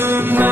remember